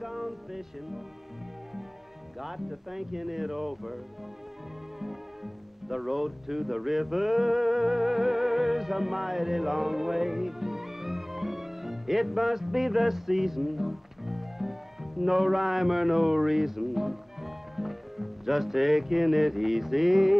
gone fishing, got to thinking it over. The road to the river's a mighty long way. It must be the season, no rhyme or no reason. Just taking it easy,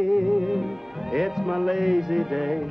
it's my lazy day.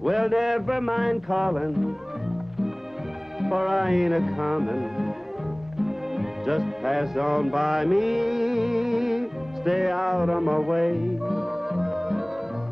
Well, never mind calling, for I ain't a comin'. Just pass on by me, stay out of my way.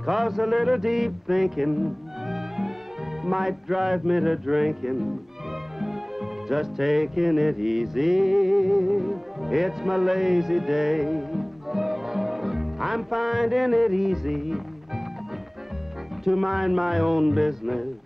Cause a little deep thinking might drive me to drinking. Just taking it easy, it's my lazy day. I'm finding it easy to mind my own business.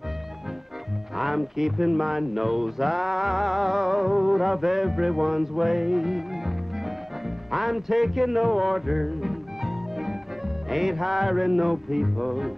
I'm keeping my nose out of everyone's way. I'm taking no orders, ain't hiring no people.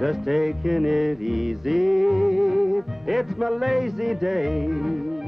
Just taking it easy, it's my lazy day.